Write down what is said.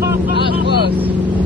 That was close.